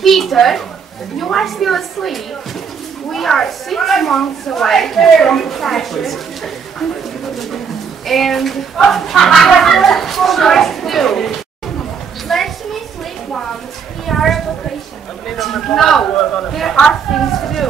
Peter, you are still asleep. We are six months away from fashion. And what do? Let me sleep, Mom. We are on vacation. No, there are things to do.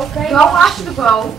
Okay. Go wash the boat.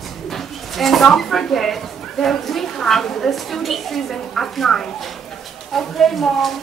And don't forget that we have the student season at night. Okay, Mom.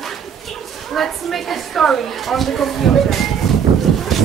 Let's make a story on the computer.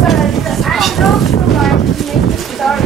But I don't like to make a story.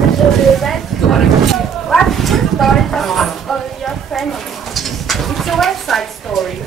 Let's What's the story of your family? It's a website story.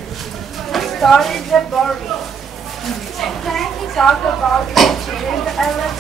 Stories are boring. Can we talk about the children I love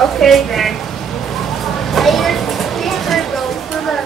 Okay then. Later, Peter goes to the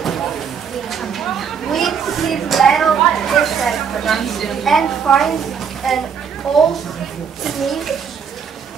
with his little detector and finds an old smith.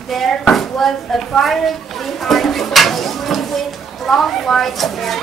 There was a pirate behind a tree with long white hair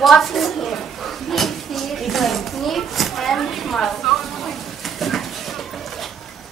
watching him. He sees the smith and smiles.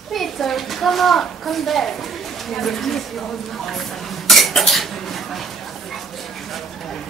Peter, come on, come back.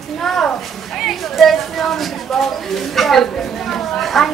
No, that's not the boat. I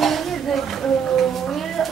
need the uh, wheel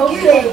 Okay.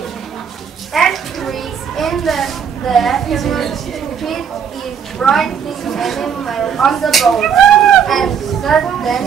At three in the, the Pete is writing an email on the boat, and suddenly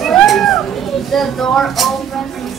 the door opens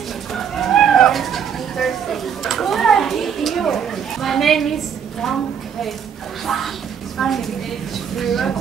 and Peter you? My name is Tom Kate. I'm age zero.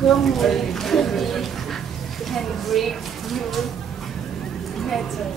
Come with me and bring you better.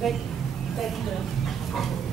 Better.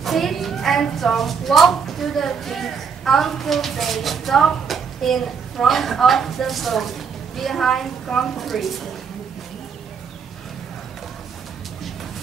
Pete and Tom walk to the beach until they stop in front of the boat behind concrete.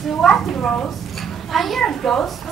What, Rose? Are you a ghost?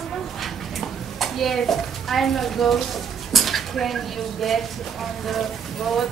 Yes, I'm a ghost. Can you get on the boat?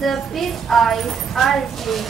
The big eyes are big,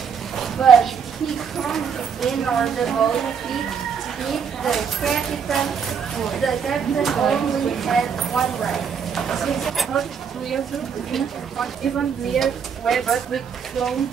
but he comes in on the boat Pete Pete, the captain. The captain only has one right. Not weird, not even weird way, but we don't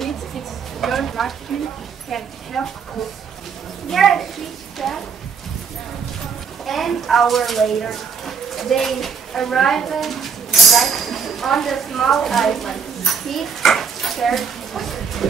it. It's your lucky can help us. Yes, she said. An hour later, they arrived, on the small island. Pete shared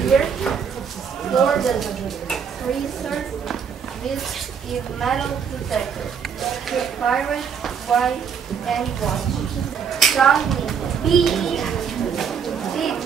here for the research. This is metal detector. The pirates white and watch. Johnny, beep, beep.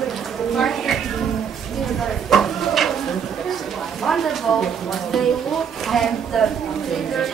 On the boat, they look at the figure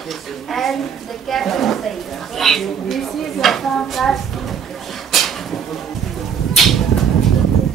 and the captain says, This is a fantastic.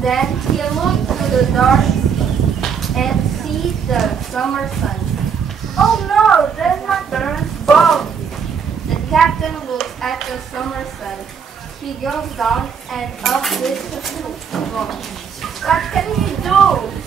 Then he looked to the dark and sees the summer sun. Oh no, that's not Burns' boat. The captain looks at the summer sun. He goes down and up with the boat. What can he do?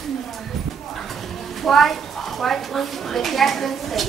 Quite, quietly, the captain says,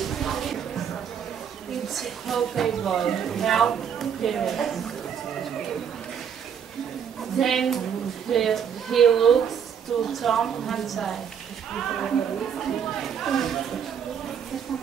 It's okay, boy. Him. Then he, looks to Tom and says,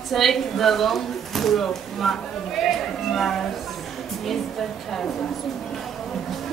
Take the long rope, Ma- Mars, Mr. Captain.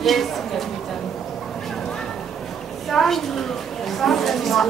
Yes, Captain. Son, son and mom.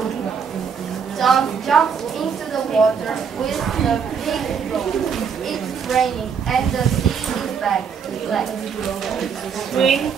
Tom jumps into the water with the big boat. It's raining and the sea is black. black. Swing,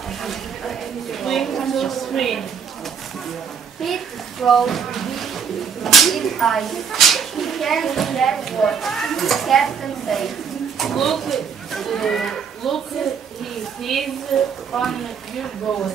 swing to swing. Pete throws his eyes. He can't get what the captain says. Look, uh, look, he is on your boat.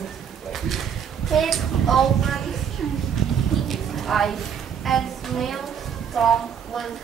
Pete opens his eyes and smells Tom with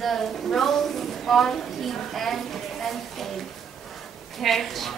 the rose on his hand and says, Catch.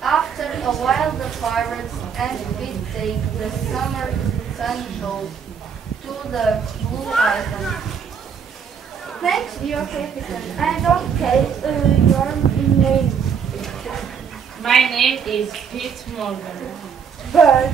After a while, the pirates and Pete take the summer sun boat to the Blue Island. Thanks, your captain. I don't care uh, your name. My name is Pete Morgan. But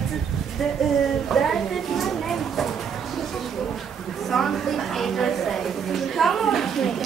the, uh, that is my name. Suddenly Peter said, Come on, King.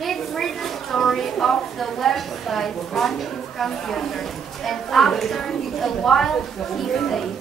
He'd read the story of the website on his computer, and after a while he said,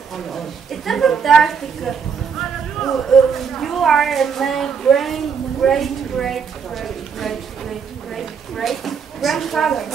It's fantastic. Uh, uh, you are my great, great, great, great, great, great, great, great grandfather.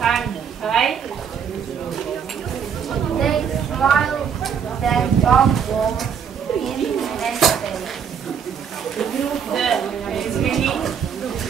I'm right. Smiled, then Tom walked in and said, The evening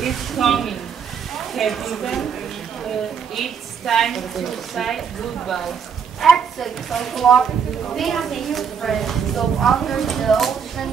is coming. Captain, uh, it's time to say goodbye. At six o'clock, Peter and his friends go under the ocean,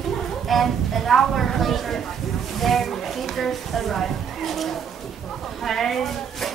and an hour later, their visitors arrive. Hey,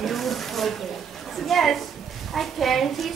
you forget. Yes, I can't. story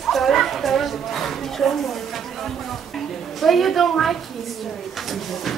so much. But you don't like history.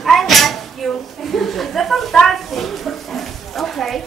I like you. It's a fantastic. Okay.